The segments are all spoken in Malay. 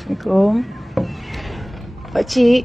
Assalamualaikum. Pakcik,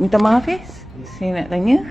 minta maaf eh. Saya nak tanya.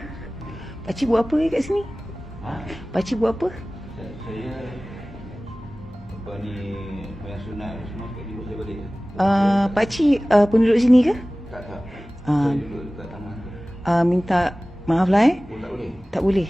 Pakcik buat apa kat sini? Ha? Pakcik buat apa? Saya, saya apa ni yang sunat semua kat dulu saya balik. Uh, pakcik uh, penduduk sini ke? Tak tak. Ah. Saya duduk dekat taman tu. Uh, minta maaf lah eh. Oh tak boleh. Tak boleh.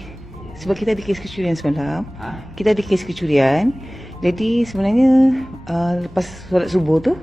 Sebab kita ada kes kecurian semalam. Ha? Kita ada kes kecurian. Jadi sebenarnya uh, lepas solat subuh tu,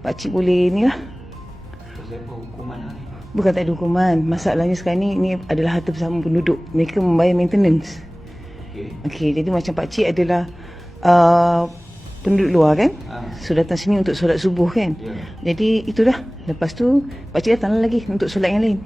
pakcik boleh ni lah. Lah? Bukan tak ada hukuman. Masalahnya sekarang ni, ni adalah harta bersama penduduk. Mereka membayar maintenance. Okey. Okey, jadi macam pakcik adalah uh, penduduk luar kan? Ha. So datang sini untuk solat subuh kan? Ya. Jadi itu dah. Lepas tu pakcik datang lagi untuk solat yang lain.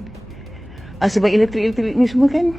Uh, sebab elektrik-elektrik ni semua kan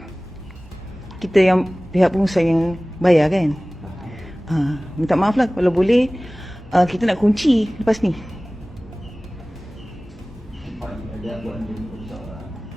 kita yang pihak pengusaha yang bayar kan? Uh, minta maaf lah kalau boleh uh, kita nak kunci lepas ni.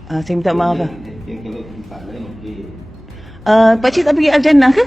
Uh, saya minta maaf lah. Yang. Uh, pakcik tak pergi Al-Jannah ke?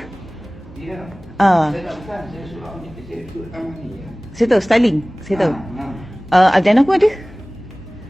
Ya. Ah. Saya tak bukan. Saya suruh ni. Saya duduk taman ni. Ya. Saya tahu, Starling. Saya tahu. Ha, ha. Uh, Al-Jannah pun ada?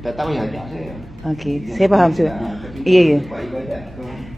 Tak tahu ya ajak saya. Okey, saya faham. Saya, ya, ya.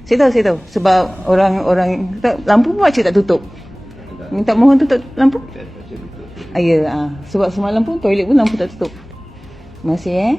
Saya tahu, saya tahu. Sebab orang-orang... Lampu pun pakcik tak tutup. Minta mohon tutup lampu. Ah, ya, ah. sebab semalam pun toilet pun lampu tak tutup. Terima kasih eh.